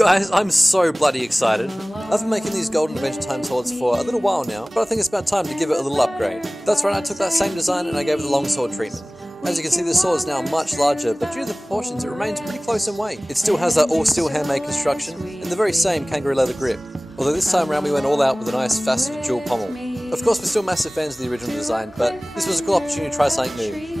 Guys, I'm so bloody excited. I've been making these Golden Adventure Time swords for a little while now, but I think it's about time to give it a little upgrade. That's right, I took that same design and I gave it the longsword treatment. As you can see, the sword is now much larger, but due to the proportions, it remains pretty close in weight. It still has that all-steel handmade construction, and the very same kangaroo leather grip, although this time around we went all out with a nice faceted dual pommel. Of course, we're still massive fans of the original design, but this was a cool opportunity to try something new.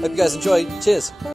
Hope you guys enjoy. Cheers!